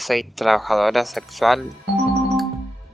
soy trabajadora sexual.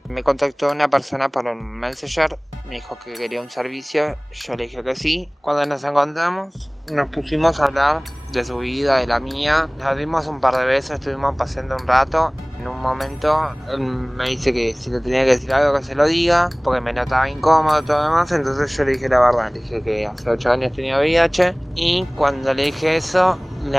Me contactó una persona por un messenger, me dijo que quería un servicio, yo le dije que sí. Cuando nos encontramos, nos pusimos a hablar de su vida, de la mía. Nos vimos un par de veces, estuvimos paseando un rato. En un momento él me dice que si le tenía que decir algo que se lo diga, porque me notaba incómodo y todo demás. Entonces yo le dije la verdad, le dije que hace 8 años tenía VIH. Y cuando le dije eso, le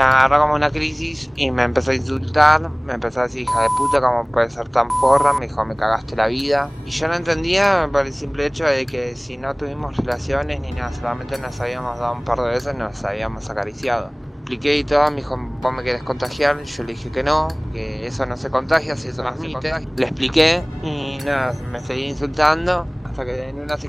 agarró como una crisis y me empezó a insultar, me empezó a decir hija de puta, ¿cómo puede ser tan porra? Me dijo, me cagaste la vida. Y yo no entendía por el simple hecho de que si no tuvimos relaciones ni nada, solamente nos habíamos dado un par de veces, nos habíamos acariciado expliqué y todo, me dijo, vos me querés contagiar, yo le dije que no, que eso no se contagia, si eso no transmite. Le expliqué y nada, me seguí insultando hasta que en una se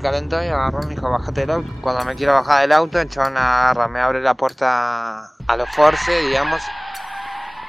calentó y agarró y me dijo, bájate del auto. Cuando me quiero bajar del auto, el agarra, me abre la puerta a los force, digamos,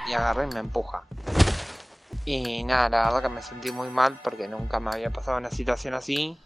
y agarra y me empuja. Y nada, la verdad que me sentí muy mal porque nunca me había pasado una situación así.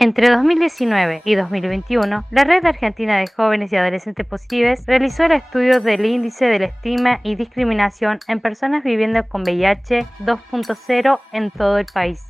Entre 2019 y 2021, la Red Argentina de Jóvenes y Adolescentes Positivos realizó el estudio del índice de la estima y discriminación en personas viviendo con VIH 2.0 en todo el país.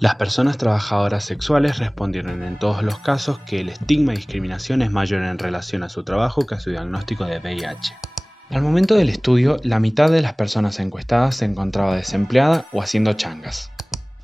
Las personas trabajadoras sexuales respondieron en todos los casos que el estigma y discriminación es mayor en relación a su trabajo que a su diagnóstico de VIH. Al momento del estudio, la mitad de las personas encuestadas se encontraba desempleada o haciendo changas.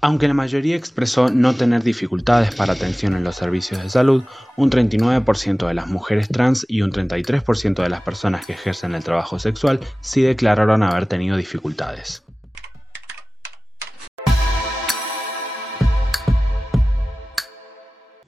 Aunque la mayoría expresó no tener dificultades para atención en los servicios de salud, un 39% de las mujeres trans y un 33% de las personas que ejercen el trabajo sexual sí declararon haber tenido dificultades.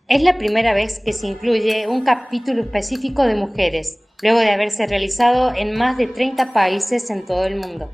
Es la primera vez que se incluye un capítulo específico de mujeres luego de haberse realizado en más de 30 países en todo el mundo.